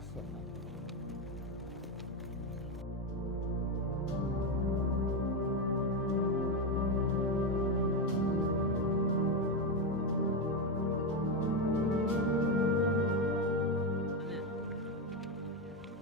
อุ้ยสวย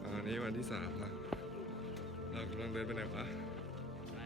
อันนี้วันที่สามแล้วเรากำลังเดินไปไหนวะ ไป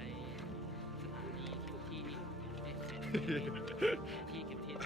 สถานีที่เอ๊ะที่เก็บเทียน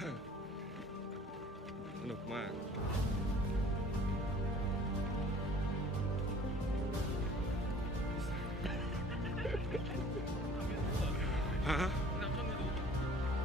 สนุกมาก ฮะ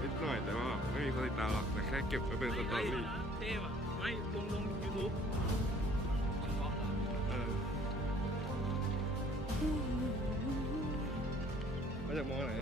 นิดหน่อยแต่ว่าไม่มีคนติดตามหรอกแต่แค่เก็บไว้เป็นสตอรี่เท่ว่ะไม่ลงลงยูทูบเออมาจากมอไหน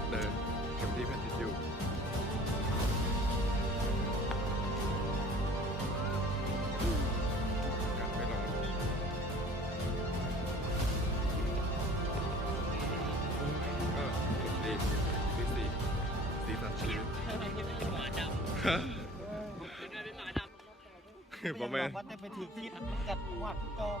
บอแม่ว่าแต่ไปถือที่กัดวาดจอม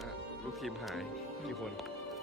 อะลูกทีมหายกี่คน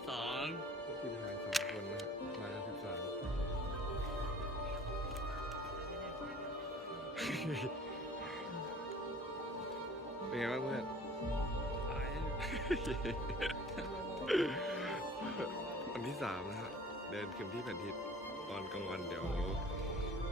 สองลูกทีมหายสองคนนะฮะมากันสิบสามเป็นไงบ้างเพื่อนวันที่สามนะครับเดินเข็มที่แผ่นทิศตอนกลางวันเดี๋ยว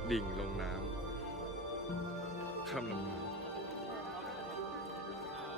ดิ่งลงน้ำข้ามลำน้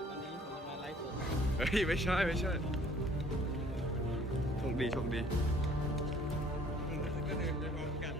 วันนี้ผมมาไลฟ์สดำเฮ้ย ไม่ใช่ ไม่ใช่โชคดีโชคดี ก็เดินไปพร้อมกัน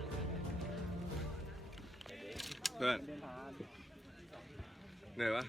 เพื่อนเดินหาเหนื่อยปะ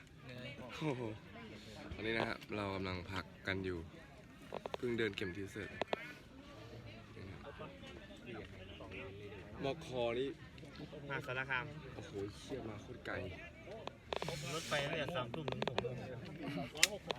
โอ้โหตอนนี้นะครับเรากำลังพักกันอยู่ เพิ่งเดินเข็มทิศเสร็จนี่นะครับมอกคอนี่ หาสารคาม โอ้โหเชี่ยมาโคตรไกล รถไฟตั้งแต่สามทุ่มถึงหกโมง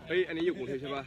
เฮ้ย อันนี้อยู่กรุงเทพใช่ปะ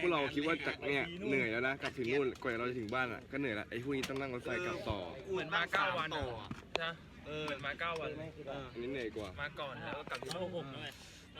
พวกเราคิดว่าจากเนี่ยเหนื่อยแล้วนะ กลับถึงนู่น กว่าเราจะถึงบ้านอะ ก็เหนื่อยละไอ้พวกนี้ต้องนั่งรถไฟกลับต่อ เหมือนมาเก้าวันอะนะเออ เหมือนมาเก้าวันอันนี้เหนื่อยกว่า มาก่อนแล้วก็กลับที่โอ้โหเลย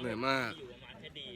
เหนื่อยมากอยู่ประมาณแค่ดี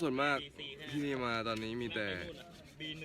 ส่วนมากดีซีแค่ที่นี่มาตอนนี้มีแต่บีหนึ่ง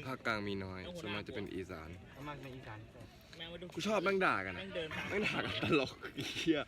ภาคกลางมีน้อยส่วนมากจะเป็นอีสานมากในอีสานแม่งมาดูกูชอบแม่งด่ากันแม่นะงเดินทางแม่งด่ากันตลกไอ้เหี้ย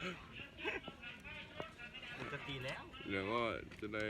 ปกติแล้วเดี๋ยวก็จะได้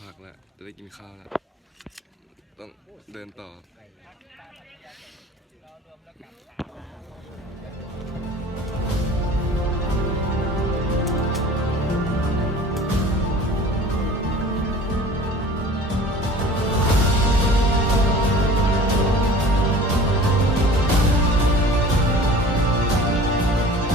พักแล้วจะได้กินข้าวแล้วต้องเดินต่อ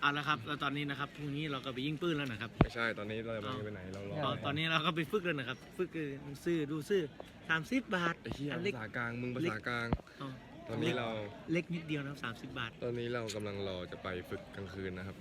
เอาละครับแล้วตอนนี้นะครับพรุ่งนี้เราก็ไปยิงปืนแล้วนะครับ ไม่ใช่ตอนนี้เราจะไปไหนเรารอตอนตอนนี้เราก็ไปฝึกแล้วนะครับ ฝึกคือซื้อดูซื้อสามสิบบาทไอ้เหี้ยอันภาเล็กษากลางมึงภาษากลาง อ๋อตอนนี้เรา เล็กนิดเดียวนะครับสามสิบบาท ตอนนี้เรากำลังรอจะไปฝึกกลางคืนนะครับ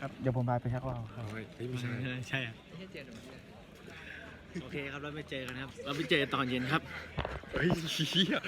ครับเดี๋ยวผมพาไปชักว่าวครับเฮ้ยเฮ้ยไม่ใช่ ใช่อะโอเคครับเราไปเจอกันครับ เราไปเจอตอนเย็นครับ เฮ้ยเหี้ย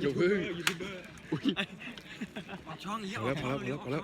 อย่าเพิ่งอุ้ย ช่องนี้พอแล้วพอแล้วพอแล้วพอแล้ว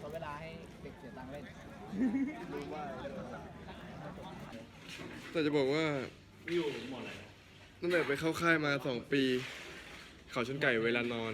ขอเวลาให้เด็กเสียตังค์เล่นแต่จะบอกว่าตั้งแต่ไปเข้าค่ายมาสองปี เขาชนไก่เวลานอน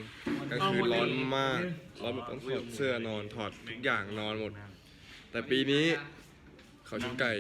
กลางคืนร้อนมากร้อนแบบต้องถอดเสื้อนอนถอดทุกอย่างนอนหมด แต่ปีนี้ เขาชนไก่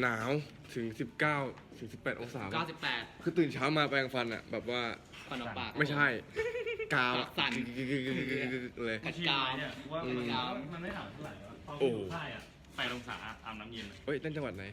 หนาวถึง 19ถึง18 องศาเก้าสิบแปดคือตื่นเช้ามาแปรงฟันอะแบบว่า ฟันออกปากไม่ใช่ กาวอะสั่น เลยกัดกาวเนี่ยว่าอืม มันไม่หนาวเท่าไหร่วะพอโอ้อยู่ค่ายอะแปดองศาอาบน้ำเย็นอะเฮ้ยนั่นจังหวัดไหน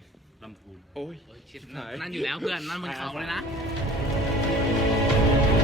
ลำพูน โอ้ย โอ้ยชิดหาย นั่นอยู่แล้วเพื่อน นั่นมันเขาเลยนะไ